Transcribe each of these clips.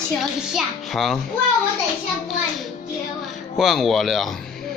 球一下。好，哇，我等一下不让你丢啊。换我了。嗯。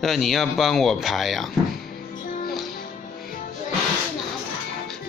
那你要帮我排呀、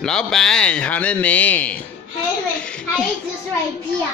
老板，好了没？还没，还一直睡觉。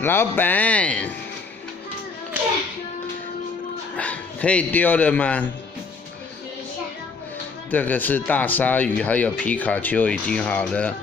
老板，可以丢的吗？这个是大鲨鱼，还有皮卡丘已经好了。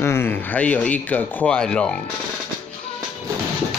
嗯，还有一个快龙。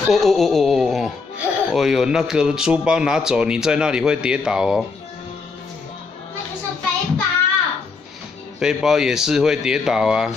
哦哦哦哦哦哦！哦哟，那个书包拿走，你在那里会跌倒哦。那个是背包。背包也是会跌倒啊。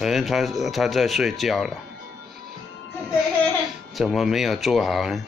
哎，他他在睡觉了，怎么没有做好呢？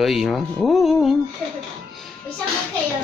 可以吗？哦，我下面可以用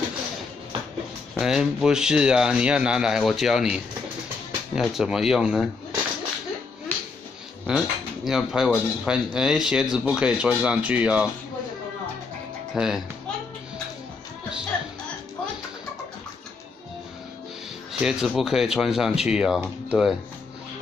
哎，不是啊，你要拿来，我教你，要怎么用呢？嗯，要拍我拍，哎，鞋子不可以穿上去哦。哎，鞋子不可以穿上去哦。对，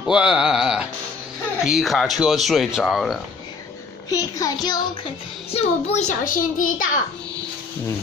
哇，皮卡丘睡着了。皮卡丘可是我不小心踢到。嗯，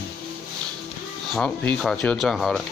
好，皮卡丘站好了，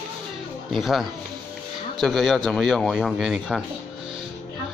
你看，这个要怎么用？我用给你看。好，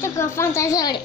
这个放在这里。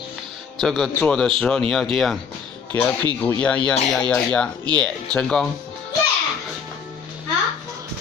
这个做的时候你要这样，给它屁股压压压压压，耶，成功。耶！好，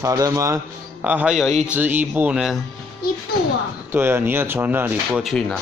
好的吗？啊，还有一只伊布呢。伊布哦。对啊，你要从那里过去拿。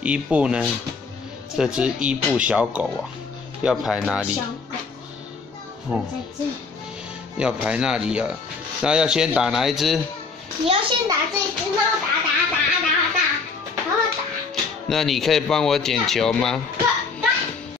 伊布呢？这只伊布小狗啊，要排哪里小？狗哦。要排那里啊。那要先打哪一只？你要先打这一只，然后打打打打打，然后打。那你可以帮我捡球吗？快